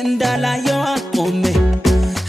እንዳላየው አቆሜ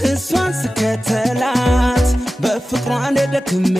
እሷን ስከተላት በፍቅሯ ደክሜ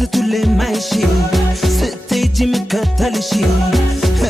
በስስቱ ልማይሽ ስትሄጂ ምከተልሽ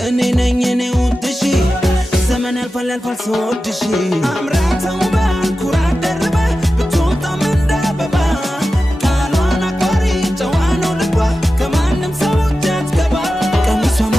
እኔ ነኝ እኔ ውድሽ ዘመን ያልፋል ያልፋል ስወድሽ አምራተው በኩራት ደርባ ብትወጣም እንደ አበባ ቃሏን አክባሪ ከማንም ሰው ቀሚሷማ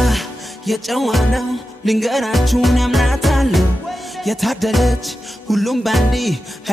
የጨዋ ነው ልንገራችሁን ያምናታለሁ የታደለች ሁሉም ባንዲ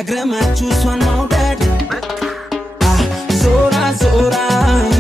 እግረማችሁ እሷን መውደድ አህ ዞራ ዞራ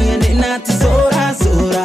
የኔ ናት ዞራ ዞራ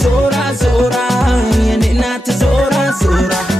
ዞራ ዞራ የኔ ናት ዞራ ዞራ አህ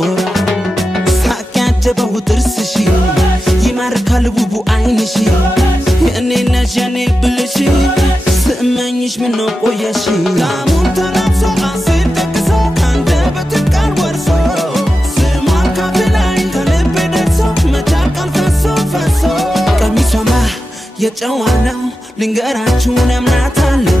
የጨዋ ነው ልንገራችሁን ያምናታለሁ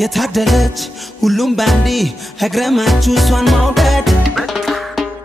የታደለች ሁሉም ባንዲ እግረማችሁ እሷን መውደድ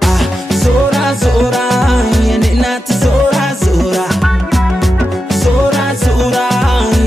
አህ ዞራ ዞራ የኔ ናት ዞራ ዞራ። ዞራ ዞራ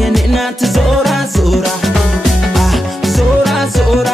የኔ ናት ዞራ ዞራ። ዞራ ዞራ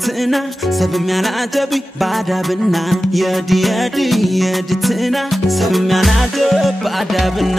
የድትና ሰብም ያላጀብ ባዳብና የዲ የዲ የድትና ሰብም ያላጀብ ባዳብና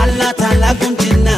አላት አላት ቁንጅና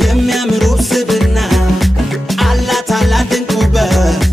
የሚያምሩ ስብና አላት ድንቅ ውበት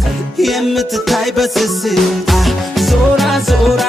የምትታይ በስስት። ዞራ ዞራ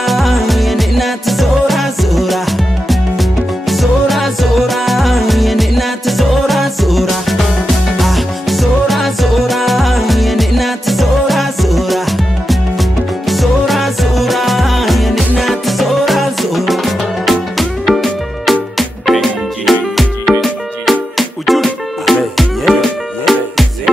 የኔ ናት ዞራ ዞራ ዞራ ዞራ የኔ ናት ዞራ ዞራ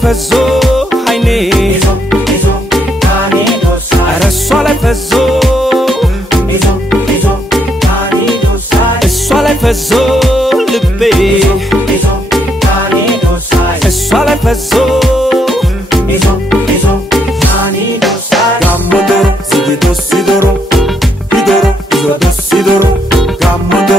faz o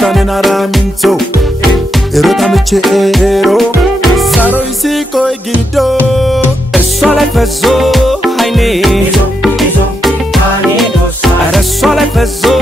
tane nara minto ero tamiche ero saro isi ko gido esola fezo haine ezo ezo tane dosa ara sola fezo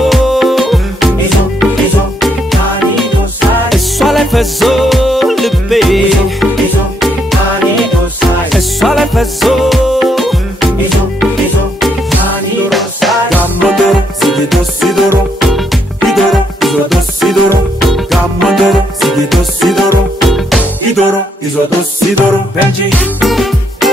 ezo ezo tane dosa esola fezo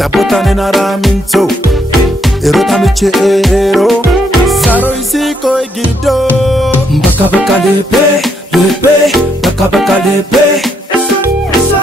tabotane na raminto erotamiche ero saro isiko egido mbakabaka lepe lepe bakabaka lepe.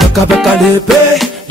Bakabaka lepe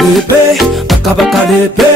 lepe bakabaka lepe.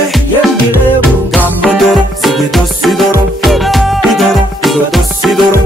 Gambodoro sigidoro sidoro idoro igodoro sidoro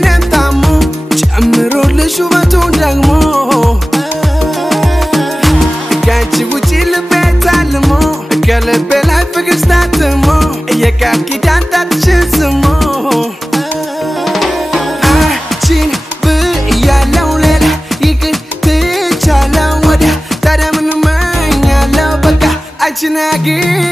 ምንም ታሙ ጨምሮልሽ ውበቱን ደግሞ ከአንቺ ውጪ ልቤ ታልሞ ከልቤ ላይ ፍቅር ስታትሞ የቃል ኪዳን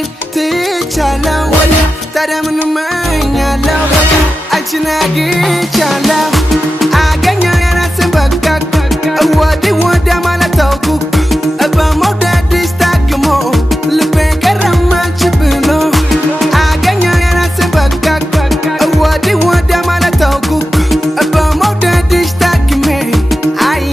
it,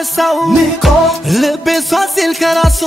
ደስታው ልቤ እሷ ሲል ከራሱ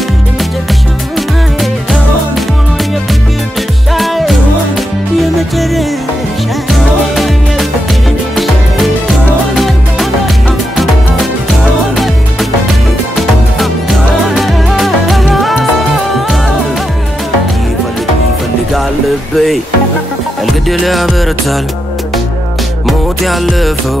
ሞት ያለፈው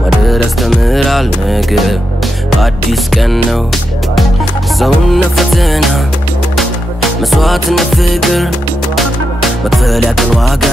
ማደር ያስተምራል ነገ አዲስ ቀን ነው። ሰውነት ፈተና መስዋዕትነት ፍቅር መክፈል ያቀን ዋጋ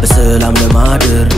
በሰላም ለማደር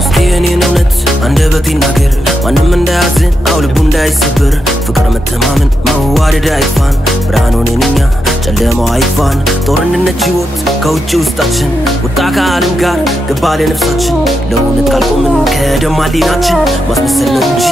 እስኪ የኔን እውነት አንደበት ይናገር። ማንም እንዳያዝን አው ልቡ እንዳይሰበር። ፍቅር መተማመን መዋደድ አይጥፋን። ብርሃን ሆነን እኛ ጨለማው አይግፋን ጦርነት ህይወት ከውጭ ውስጣችን ወጣ ከዓለም ጋር ገባ ለነፍሳችን ለእውነት ካልቆምን ከደማ ዲናችን ማስመሰል ነው እንጂ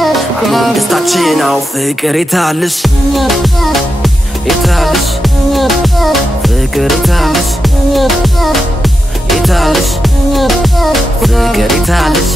አሁን ደስታችን። አው ፍቅር የታለሽ? የታለሽ? ፍቅር የታለሽ? የታለሽ? ፍቅር የታለሽ?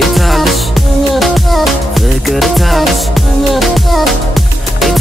የታለሽ? ፍቅር የታለሽ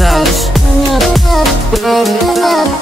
የታለሽ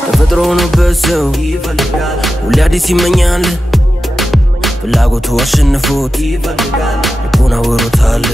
ተፈጥሮ ሆኖበት ሰው ሁሌ አዲስ ይመኛል ፍላጎቱ አሸንፎት ልቡን አውሮታል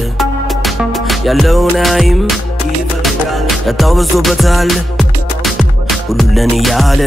ያለውን አይም ያጣው በዝቶበታል ሁሉ ለኔ ያለ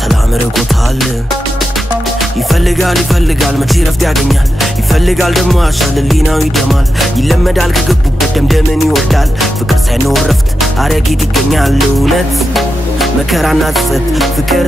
ሰላም ርቆታል ይፈልጋል ይፈልጋል መቼ ረፍት ያገኛል ይፈልጋል ደሞ ያሻል ሊናው ይደማል ይለመዳል ከገቡበት ደምደምን ይወርዳል ፍቅር ሳይኖር ረፍት አረጊት ይገኛል። እውነት መከራና ጸጸት ፍቅር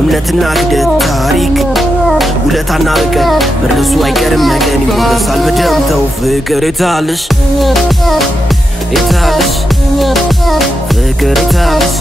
እምነትና ክደት ታሪክ ውለታና በቀል መድረሱ አይቀርም ነገን ይወረሳል በደምተው ፍቅር የታለሽ? የታለሽ? ፍቅር የታለሽ?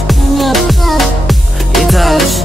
የታለሽ?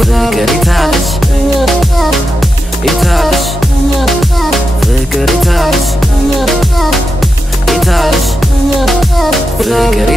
ፍቅር የታለሽ? የታለሽ? ፍቅር የታለሽ ፍቅር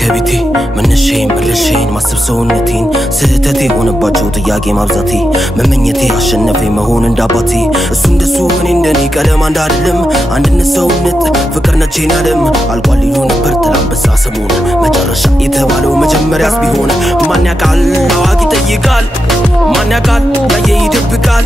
ከቤቴ መነሻዬን መድረሻዬን ማሰብ ሰውነቴን ስህተቴ የሆነባቸው ጥያቄ ማብዛቴ መመኘቴ አሸነፈኝ መሆን እንዳባቴ እሱ እንደሱ እኔ እንደኔ ቀለም አንድ አይደለም። አንድነት ሰውነት ፍቅር ነቼን ያለም አልቋል ይሉ ነበር ትላንበሳ ሰሞኑ መጨረሻ የተባለው መጀመሪያስ ቢሆን ማን ያውቃል? አዋቂ ይጠይቃል። ማን ያውቃል? ያየ ይደብቃል።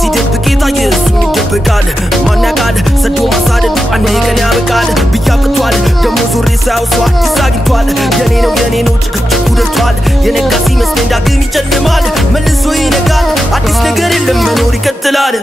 ሲደብቅ የታየ እሱም ይደብቃል። ማን ያውቃል? ሰዶ ማሳደዱ አንድ ቀን ያበቃል። ብያቅቷል ደሞ ዞሬ ሳያው ሰው አዲስ አግኝቷል የኔ ነው የኔ ነው ጭቅጭቁ ደርቷል። የነጋ ሲመስለኝ ዳግም ይጨልማል። መልሶ ይነጋል። አዲስ ነገር የለም መኖር ይቀጥላል።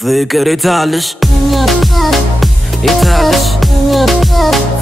ፍቅር የታለሽ? የታለሽ?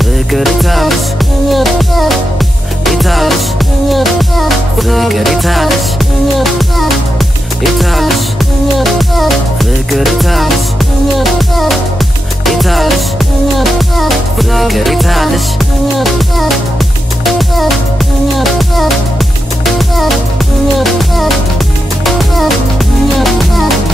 ፍቅር የታለሽ? የታለሽ? ፍቅር የታለሽ? የታለሽ? ፍቅር የታለሽ? የታለሽ ፍቅር የታለሽ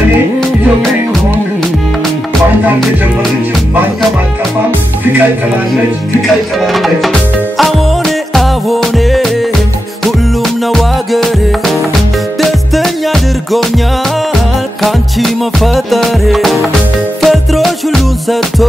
እኔ ኢትዮጵያዊ ከሆንክ በአንተ አልተጀመረችም፣ በአንተ ባጠፋም ትቀጥላለች፣ ትቀጥላለች። ካንቺ መፈጠሬ ፈጥሮሽ ሁሉን ሰጥቶ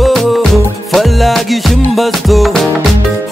ፈላጊሽም በዝቶ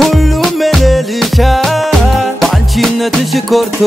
ሁሉም የሌልሻል በአንቺነትሽ ኮርቶ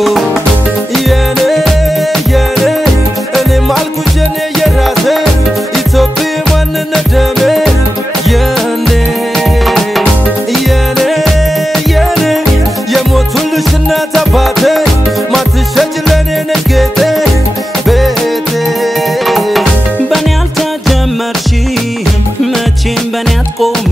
የኔ የኔ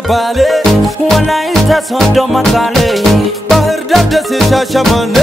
ከነቀምት እስከ ባሌ ወላይታ ሶዶ መቀሌ ባህር ዳር ደሴ ሻሸመኔ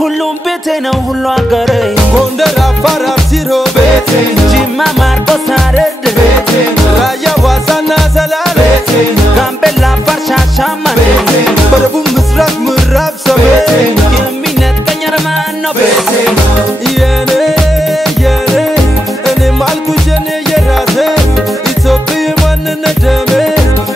ሁሉም ቤቴ ነው ሁሉ አገሬ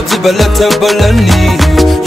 تبلت تبلني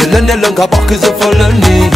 يلن يلن كباك زفلني.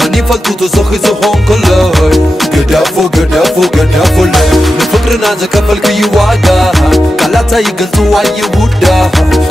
ماني فالتوتو سخي زهون كلاي قدافو قدافو قدافو لاي لفكر نازا كفل كي يوادا كالاتا يقنطوا يودا.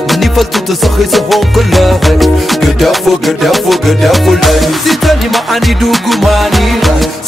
ماني فالتوتو سخي زهون كلاي قدافو قدافو قدافو لاي سيتاني معاني دوغو ماني.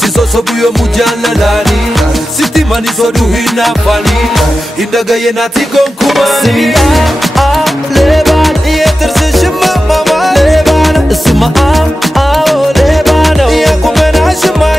sisoso buyo mujalalani sitimaniso duhinafani indagaye natigonkumani Sing, I, I, suma am aole bana ya kumena shuma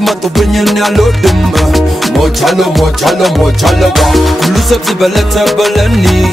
matopenyeni alodimba mochalo mochalo mochalo ba. Kulusepsi belethe beleni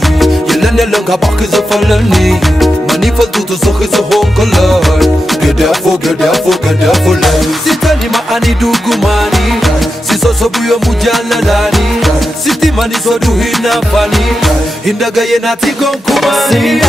yelenelengabakhize faleni manifest dutu sokhise honkolan gedefo gedefo gedefole sitendima anidugumani sisosobuyo mujalalani sitimanisoduhinafani indaga yenatigonkumani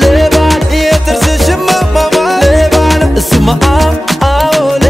Leban yeter sishimamama Leban Isma am aole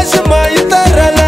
azy mahita raha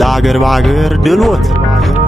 ለአገር በአገር ድልወት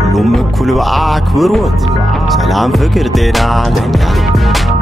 ሁሉም እኩል በአክብሮት ሰላም ፍቅር ጤና ለኛ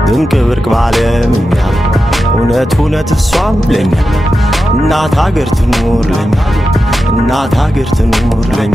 ድንቅ ብርቅ ባለምኛ እውነት እውነት እሷም ለኛ እናት አገር ትኑር ለኛ እናት አገር ትኑር ለኛ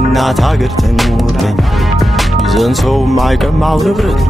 እናት አገር ትኑር ለኛ ይዘን ሰው ማይቀማው ንብረት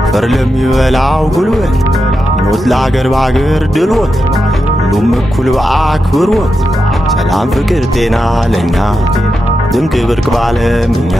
አፈር ለሚበላው ጉልበት ሞት ለአገር በአገር ድልወት ሁሉም እኩል በአክብሮት ሰላም ፍቅር ጤና ለኛ ድንቅ ብርቅ ባለምኛ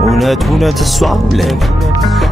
እውነት እውነት እሷም ለኛ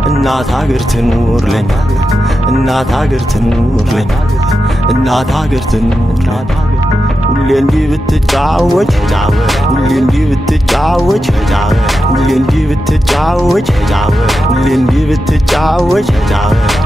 እናት አገር ትኑር ለኛ እናት አገር ትኑር ለኛ እናት አገር ትኑር ለኛ ሁሌ እንዲህ ብትጫወች ሁሌ እንዲህ ብትጫወች ሁሌ እንዲህ ብትጫወች ሁሌ እንዲህ ብትጫወች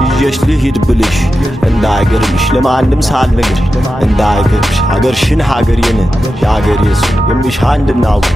ይዤሽ ልሂድ ብልሽ እንዳይገርምሽ ለማንም ሳልነግር እንዳይገርምሽ ሀገርሽን ሀገሬን የሀገሬ ሰው የሚሻ እንድናውቅ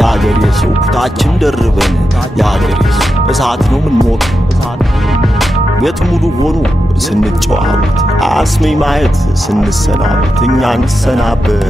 የሀገሬ ሰው ኩታችን ደርበን የሀገሬ ሰው እሳት ነው ምንሞቅ ቤት ሙሉ ሆኑ ስንጨዋወት አስሜ ማየት ስንሰናበት እኛ እንሰናበት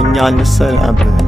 እኛ እንሰናበት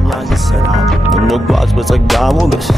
እንጓዝ በጸጋ ሞገስ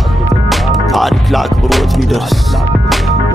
ታሪክ ለአክብሮት ሚደርስ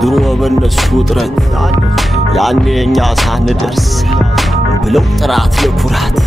ድሮ በእነሱ ጥረት ያኔ እኛ ሳንደርስ ብለው ጥራት ለኩራት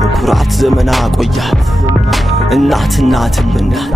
በኩራት ዘመና ቆያት እናት እናትም እናት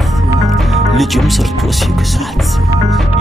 ልጅም ሰርቶ ሲክሳት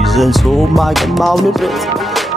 ይዘን ሰው ማቀማው ንብረት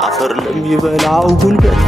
አፈር ለሚበላው ጉልበት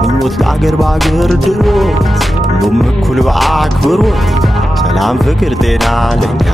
ምኞት ለአገር በአገር ድሎት ሁሉም እኩል በአክብሮት ሰላም ፍቅር ጤና ለኛ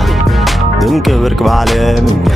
ድንቅ ብርቅ ባለምኛ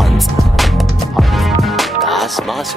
አንጽ ካስማስ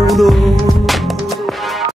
ውሎ